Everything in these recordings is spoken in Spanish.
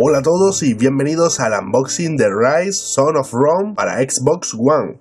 Hola a todos y bienvenidos al unboxing de Rise Son of Rome para Xbox One.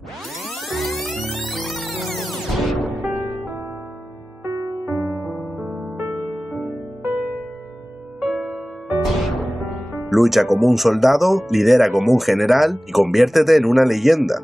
Lucha como un soldado, lidera como un general y conviértete en una leyenda.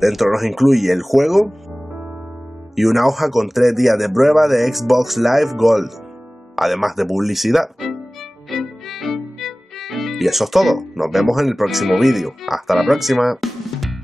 Dentro nos incluye el juego y una hoja con 3 días de prueba de Xbox Live Gold, además de publicidad. Y eso es todo, nos vemos en el próximo vídeo. Hasta la próxima.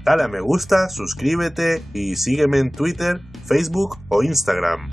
Dale a me gusta, suscríbete y sígueme en Twitter, Facebook o Instagram.